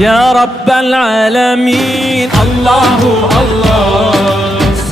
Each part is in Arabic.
يا رب العالمين. الله الله.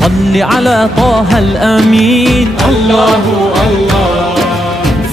صل على طه الأمين. الله الله.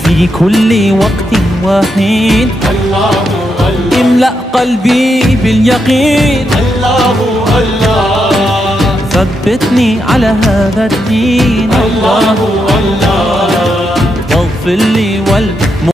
في كل وقت وحين. الله الله. املأ قلبي باليقين. الله الله. ثبتني على هذا الدين. الله الله. واغفر لي